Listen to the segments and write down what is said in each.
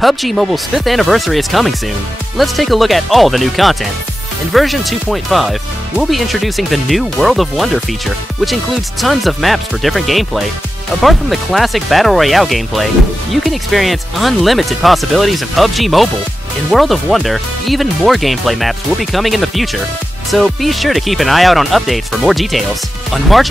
PUBG Mobile's 5th anniversary is coming soon. Let's take a look at all the new content. In version 2.5, we'll be introducing the new World of Wonder feature, which includes tons of maps for different gameplay. Apart from the classic Battle Royale gameplay, you can experience unlimited possibilities in PUBG Mobile. In World of Wonder, even more gameplay maps will be coming in the future, so be sure to keep an eye out on updates for more details. On March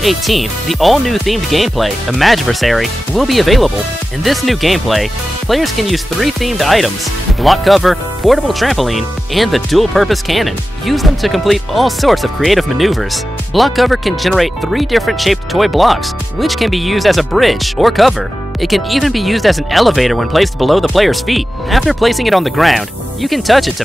18th, the all-new themed gameplay, Imagiversary, will be available. In this new gameplay, players can use three themed items, block cover, portable trampoline, and the dual-purpose cannon. Use them to complete all sorts of creative maneuvers. Block cover can generate three different shaped toy blocks, which can be used as a bridge or cover. It can even be used as an elevator when placed below the player's feet. After placing it on the ground, you can touch it to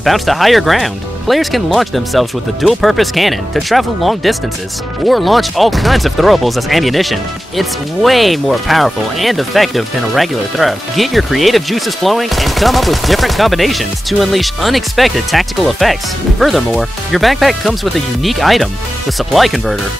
bounce to higher ground. Players can launch themselves with the dual-purpose cannon to travel long distances, or launch all kinds of throwables as ammunition. It's way more powerful and effective than a regular throw. Get your creative juices flowing and come up with different combinations to unleash unexpected tactical effects. Furthermore, your backpack comes with a unique item, the Supply Converter.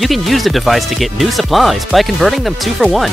You can use the device to get new supplies by converting them two for one.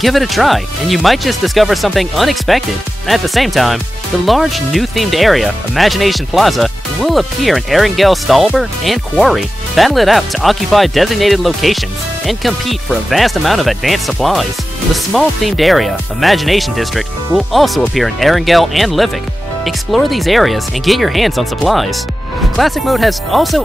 Give it a try, and you might just discover something unexpected. At the same time, the large new themed area, Imagination Plaza, will appear in Erangel Stalber and Quarry. Battle it out to occupy designated locations and compete for a vast amount of advanced supplies. The small themed area, Imagination District, will also appear in Erangel and Livik. Explore these areas and get your hands on supplies. Classic Mode has also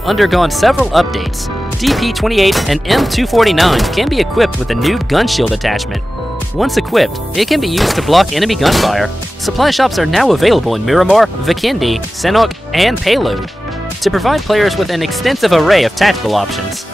undergone several updates. DP28 and M249 can be equipped with a new gun shield attachment, once equipped, it can be used to block enemy gunfire. Supply shops are now available in Miramar, Vikendi, Sanhok, and Payload to provide players with an extensive array of tactical options.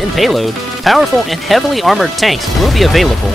In Payload, powerful and heavily armored tanks will be available.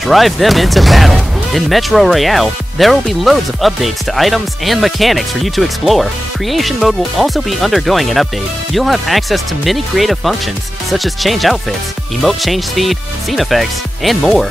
Drive them into battle. In Metro Royale, there will be loads of updates to items and mechanics for you to explore. Creation mode will also be undergoing an update. You'll have access to many creative functions, such as change outfits, emote change speed, scene effects, and more.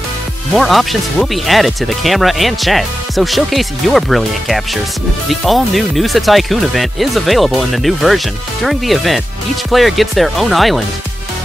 More options will be added to the camera and chat, so showcase your brilliant captures. The all-new Nusa Tycoon event is available in the new version. During the event, each player gets their own island.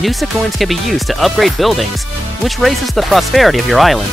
Nusa coins can be used to upgrade buildings, which raises the prosperity of your island.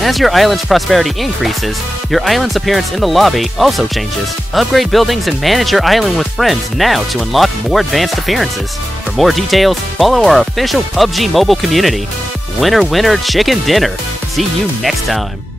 As your island's prosperity increases, your island's appearance in the lobby also changes. Upgrade buildings and manage your island with friends now to unlock more advanced appearances. For more details, follow our official PUBG mobile community. Winner, winner, chicken dinner. See you next time.